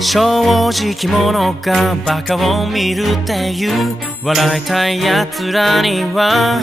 正直者がバカを見るっていう。笑いたい奴らには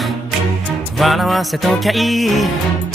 笑わせときゃいい。